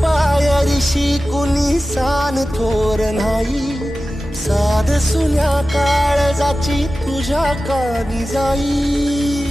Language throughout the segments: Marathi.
पायरीशी कुणी सान थोर नाही. साध सुन्या काळजाची तुझ्या कानी जाई.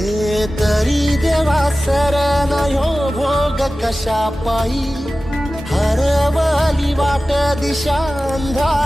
हे तरी देवा सरण हो भोग कशा पायी हरवली वाट दिशा अंधारल्या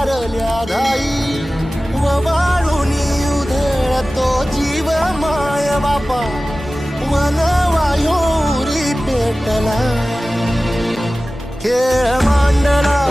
Yeah, Mandela.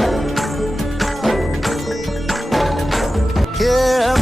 Yeah.